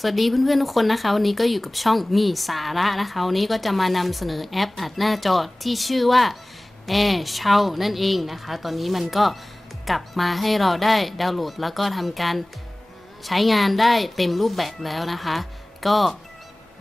สวัสดีเพื่อนๆทุกคนนะคะวันนี้ก็อยู่กับช่องมีสาระนะคะวันนี้ก็จะมานำเสนอแอปอัดหน้าจอที่ชื่อว่า Air เช่านั่นเองนะคะ ตอนนี้มันก็กลับมาให้เราได้ดาวน์โหลด แล้วก็ทำการใช้งานได้เต็มรูปแบบแล้วนะคะ ก็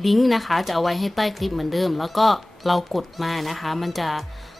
ลิงก์นะคะจะเอาไว้ให้ใต้คลิปเหมือนเดิม แล้วก็เรากดมานะคะ มันจะ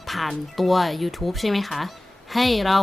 ผ่านตัว YouTube ใช่ไหมคะ ให้เรา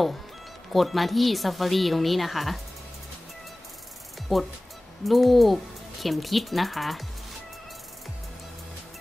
กดมาที่ Safari ตรงนี้นะคะ กด รูปเข็มทิศนะคะ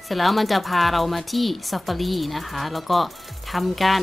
เสร็จแล้วมันจะพาเรามาที่ Safari นะคะ แล้วก็ทำการ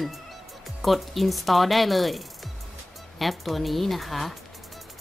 กด install ได้เลย แอปตัวนี้นะคะ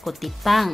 กดติดตั้ง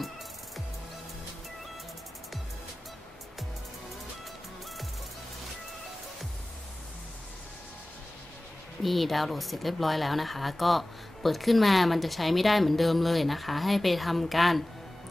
นี่ดาวน์โหลดเสร็จเรียบร้อยแล้วนะคะ ก็เปิดขึ้นมามันจะใช้ไม่ได้เหมือนเดิมเลยนะคะ ให้ไปทำการ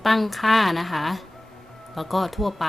ตั้งค่านะคะ แล้วก็ทั่วไป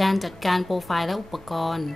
การจัดการโปรไฟล์และอุปกรณ์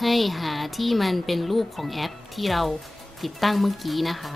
ให้หาที่มันเป็นรูปของแอปที่เราติดตั้งเมื่อกี้นะคะ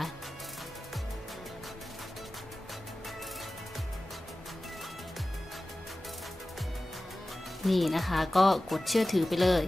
นี่นะคะก็กดเชื่อถือไปเลย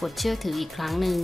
กดเชื่อถืออีกครั้งหนึ่ง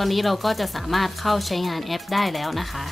ตอนนี้เราก็จะสามารถเข้าใช้งานแอปได้แล้วนะคะ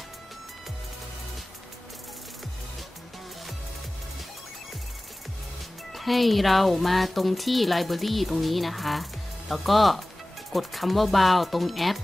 ให้เรามาตรงที่ Library ตรงนี้นะคะ แล้วก็กดคำว่า Bow ตรงแอป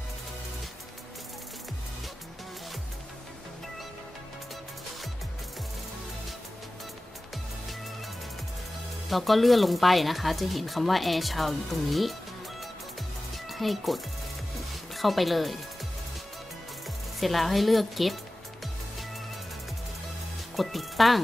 เราก็เลื่อนลงไปนะคะ จะเห็นคำว่า Air ชาวอยู่ตรงนี้ ให้กด เข้าไปเลย เสร็จแล้วให้เลือก Get กดติดตั้ง ด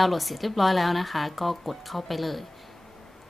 าวน์โหลดเสร็จเรียบร้อยแล้วนะคะ ก็กดเข้าไปเลย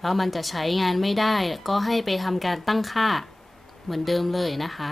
แล้วมันจะใช้งานไม่ได้ก็ให้ไปทำการตั้งค่า เหมือนเดิมเลยนะคะ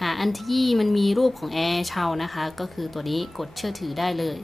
หาอันที่มันมีรูปของแอร์เชานะคะ ก็คือตัวนี้กดเชื่อถือได้เลย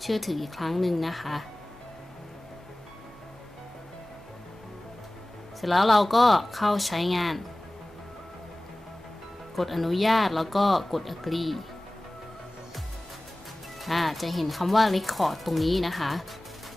เชื่อถืออีกครั้งหนึ่งนะคะ เสร็จแล้วเราก็เข้าใช้งาน กดอนุญาตแล้วก็กด agree อ่าจะเห็นคำว่า record ตรงนี้นะคะ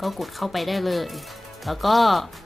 ก็กดเข้าไปได้เลย แล้วก็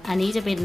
อันนี้จะเป็น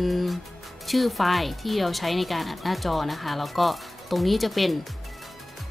ชื่อไฟล์ที่เราใช้ในการอัดหน้าจอนะคะ แล้วก็ตรงนี้จะเป็น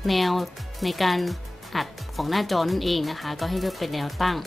แนวในการอัดของหน้าจอนั่นเองนะคะ ก็ให้เลือกเป็นแนวตั้ง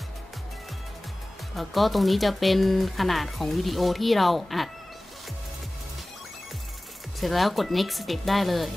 แล้วก็ตรงนี้จะเป็นขนาดของวิดีโอที่เราอัด เสร็จแล้วกด next step ได้เลย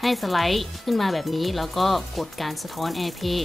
ให้สไลด์ขึ้นมาแบบนี้ แล้วก็กดการสะท้อน AirPlay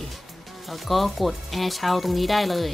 แล้วก็กด Air เชาตรงนี้ได้เลย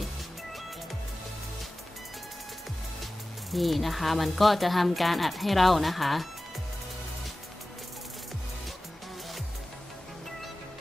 นี่นะคะมันก็จะทำการอัดให้เรานะคะ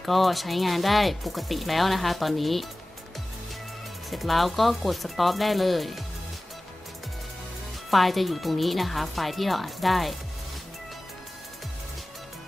ก็ใช้งานได้ปกติแล้วนะคะตอนนี้ เสร็จแล้วก็กด stop ได้เลย ไฟล์จะอยู่ตรงนี้นะคะ ไฟล์ที่เราอัดได้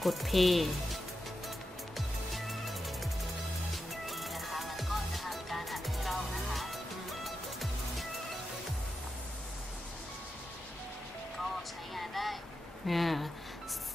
กด play นะคะมันก็จะทำการอัดให้เรานะคะก็ใช้งานได้อ่า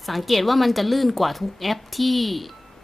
สังเกตว่ามันจะลื่นกว่าทุกแอปที่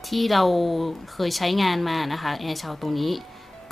ที่เราเคยใช้งานมานะคะ แอร์ชาวตรงนี้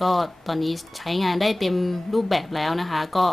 ก็ตอนนี้ใช้งานได้เต็มรูปแบบแล้วนะคะ ก็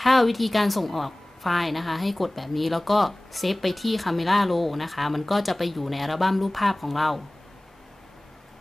ถ้าวิธีการส่งออก ไฟล์นะคะ ให้กดแบบนี้แล้วก็เซฟไปที่ Camera Raw นะคะ มันก็จะไปอยู่ในอัลบั้มรูปภาพของเรา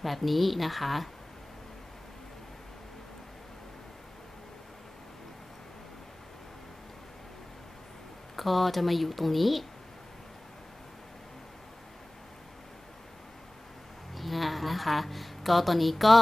แบบนี้นะคะ ก็จะมาอยู่ตรงนี้นะคะก็ตอนนี้ก็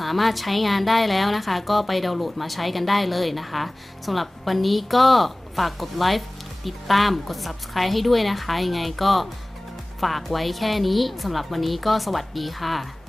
สามารถใช้งานได้แล้วนะคะ ก็ไปดาวน์โหลดมาใช้กันได้เลยนะคะสำหรับวันนี้ก็ ฝากกดไลค์ติดตามกด subscribe ให้ด้วยนะคะ ยังไงก็ฝากไว้แค่นี้สำหรับวันนี้ก็สวัสดีค่ะ